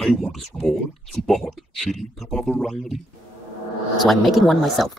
I want a small, super hot chili pepper variety. So I'm making one myself.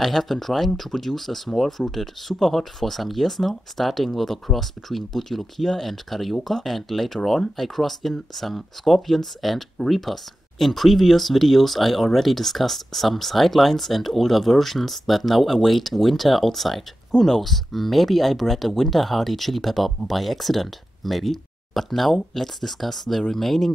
I have been trying to produce a small fruited super hot for some years now, starting with a cross between Bhut Jolokia and Carioca, and later on I crossed in some Scorpions and Reapers. In previous videos I already discussed some sidelines and older versions that now await winter outside. Who knows, maybe I bred a winter hardy chili pepper by accident, maybe. But now let's discuss the remaining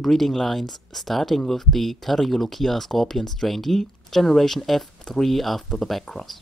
breeding lines, starting with the Cariolokia Scorpion strain D generation F3 after the backcross.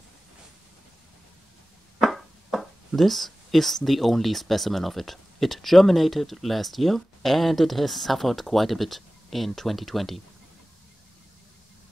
This is the only specimen of it. It germinated last year and it has suffered quite a bit in 2020.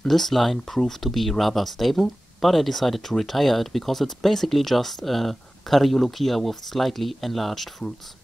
This line proved to be rather stable, but I decided to retire it because it's basically just a Cariolokia with slightly enlarged fruits.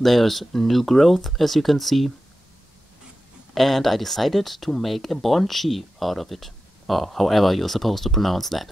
There's new growth as you can see, and I decided to make a Bonchi out of it, or however you're supposed to pronounce that.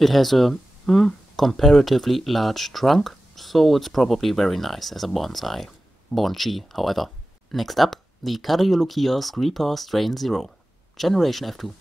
It has a mm, comparatively large trunk, so it's probably very nice as a bonsai. Bonchi, however. Next up, the Cariolokia Screaper Strain 0, Generation F2.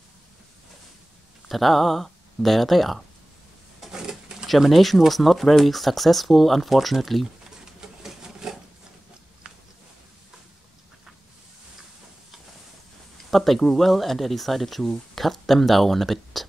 Ta-da! There they are. Germination was not very successful, unfortunately, but they grew well and I decided to cut them down a bit.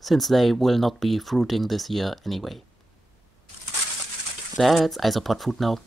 Since they will not be fruiting this year anyway. That's isopod food now.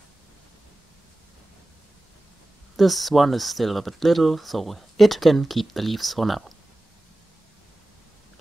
This one is still a bit little, so it can keep the leaves for now.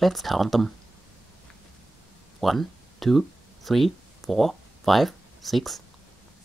Let's count them. One, two, three, four, five, six.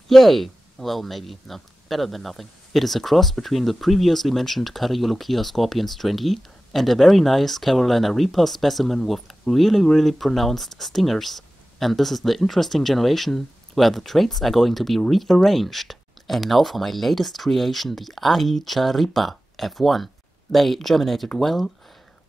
Yay! Well, maybe, no, better than nothing. It is a cross between the previously mentioned Cariolokia Scorpion strain D and a very nice Carolina Reaper specimen with really really pronounced stingers. And this is the interesting generation where the traits are going to be rearranged. And now for my latest creation, the Aji Chareapa F1. They germinated well,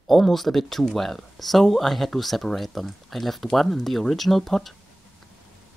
almost a bit too well, so I had to separate them. I left one in the original pot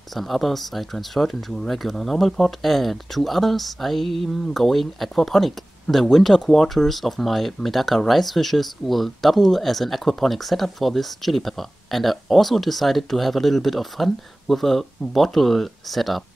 some others I transferred into a regular normal pot and two others I'm going aquaponic. The winter quarters of my Medaka rice fishes will double as an aquaponic setup for this chili pepper. And I also decided to have a little bit of fun with a bottle setup.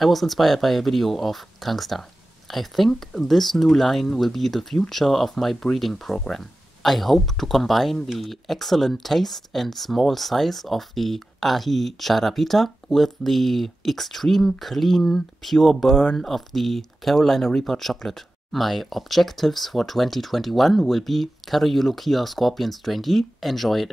I was inspired by a video of Kangsta. I think this new line will be the future of my breeding program. I hope to combine the excellent taste and small size of the Aji Charapita with the extreme clean, pure burn of the Carolina Reaper chocolate. My objectives for 2021 will be Cariolokia Scorpion Strain D, enjoy it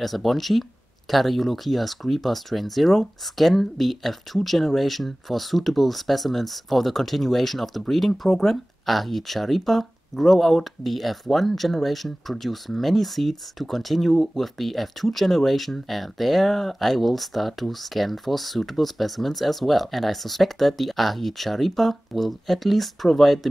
as a bonchi, Cariolokia Screaper Strain 0, scan the F2 generation for suitable specimens for the continuation of the breeding program, Aji Chareapa, grow out the F1 generation, produce many seeds to continue with the F2 generation, and there I will start to scan for suitable specimens as well. And I suspect that the Aji Chareapa will at least provide the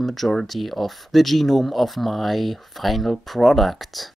majority of the genome of my final product.